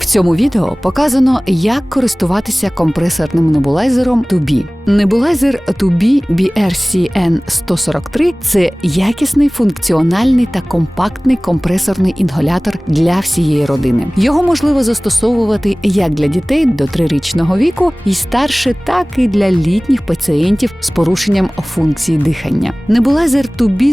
В цьому відео показано, як користуватися компресорним небулайзером Tubi. Небулайзер Tubi BRCN 143 – це якісний функціональний та компактний компресорний інгалятор для всієї родини. Його можливо застосовувати як для дітей до трирічного віку і старше, так і для літніх пацієнтів з порушенням функції дихання. Небулайзер Tubi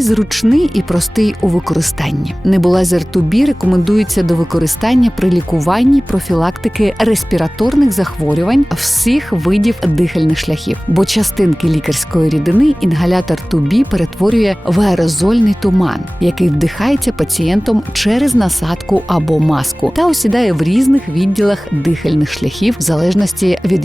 зручний і простий у використанні. Небулайзер Tubi рекомендується до використання при лікуванні профілактики респіраторних захворювань всіх видів дихальних шляхів, бо частинки лікарської рідини інгалятор Tubi перетворює в аерозольний туман, який вдихається пацієнтом через насадку або маску та осідає в різних відділах дихальних шляхів в залежності від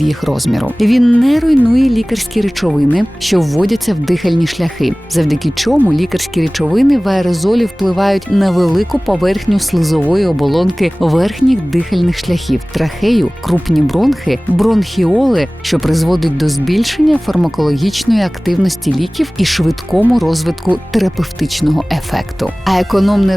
їх розміру. Він не руйнує лікарські речовини, що вводяться в дихальні шляхи, завдяки чому лікарські речовини в аерозолі впливають на велику поверхню слизової оболонки верхніх дихальних шляхів, трахею, крупні бронхи, бронхіоли, що призводить до збільшення фармакологічної активності ліків і швидкому розвитку терапевтичного ефекту. А економне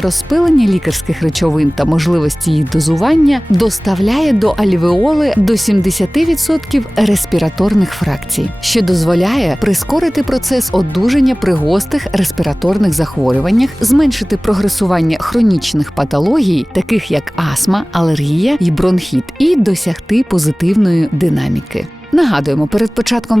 розпилення лікарських речовин та можливості їх дозування доставляє до альвеоли до 70% респіраторних фракцій, що дозволяє прискорити процес одужання при гостих респіраторних захворюваннях, зменшити прогресування хронічних патологій, таких як астма, алергія і бронхіт, і досягти позитивної динаміки. Нагадуємо, перед початком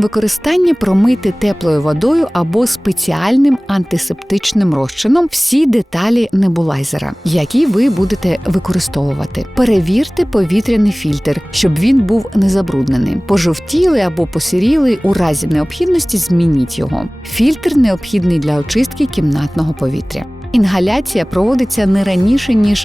використання промити теплою водою або спеціальним антисептичним розчином всі деталі небулайзера, які ви будете використовувати. Перевірте повітряний фільтр, щоб він був не забруднений. Пожовтілий або посірілий у разі необхідності змініть його. Фільтр необхідний для очистки кімнатного повітря. Інгаляція проводиться не раніше ніж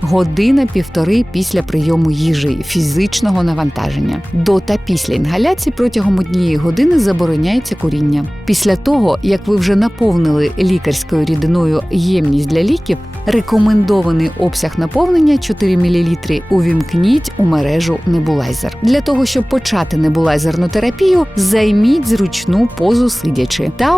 година-півтори після прийому їжі фізичного навантаження. До та після інгаляції протягом однієї години забороняється куріння. Після того, як ви вже наповнили лікарською рідиною ємність для ліків, рекомендований обсяг наповнення 4 мл увімкніть у мережу небулайзер. Для того щоб почати небулайзерну терапію, займіть зручну позу сидячи та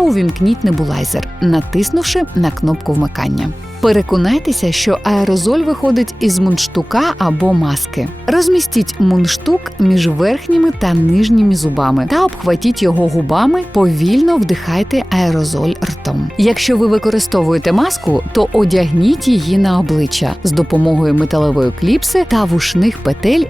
увімкніть небулайзер, натиснувши на кнопку вмикання. Переконайтеся, що аерозоль виходить із мундштука або маски. Розмістіть мундштук між верхніми та нижніми зубами та обхватіть його губами, повільно вдихайте аерозоль ртом. Якщо ви використовуєте маску, то одягніть її на обличчя з допомогою металевої кліпси та вушних петель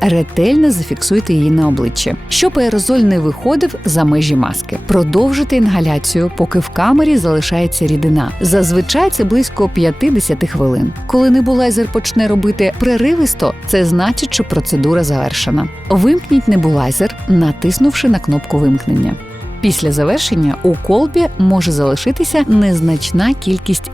ретельно зафіксуйте її на обличчі, щоб аерозоль не виходив за межі маски. Продовжуйте інгаляцію, поки в камері залишається рідина. Зазвичай це близько 50 хвилин. Коли небулайзер почне робити преривисто, це значить, що процедура завершена. Вимкніть небулайзер, натиснувши на кнопку вимкнення. Після завершення у колбі може залишитися незначна кількість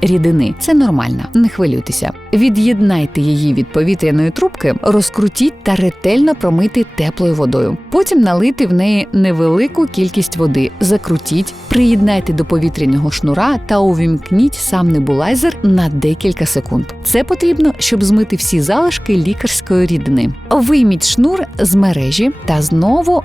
рідини. Це нормально, не хвилюйтеся. Від'єднайте її від повітряної трубки, розкрутіть та ретельно промийте теплою водою. Потім налийте в неї невелику кількість води, закрутіть, приєднайте до повітряного шнура та увімкніть сам небулайзер на декілька секунд. Це потрібно, щоб змити всі залишки лікарської рідини. Вийміть шнур з мережі та знову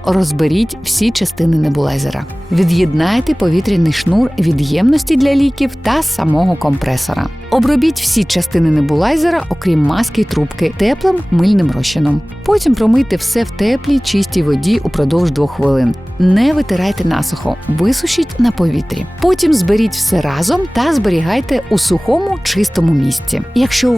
розберіть всі частини небулайзера. Від'єднайте повітряний шнур від ємності для ліків та самого компресора. Обробіть всі частини небулайзера, окрім маски й трубки, теплим мильним розчином. Потім промийте все в теплій чистій воді упродовж двох хвилин. Не витирайте насухо, висушіть на повітрі. Потім зберіть все разом та зберігайте у сухому чистому місці. Якщо у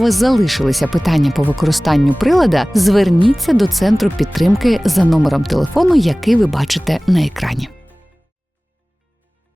вас залишилися питання по використанню прилада, зверніться до центру підтримки за номером телефону, який ви бачите на екрані.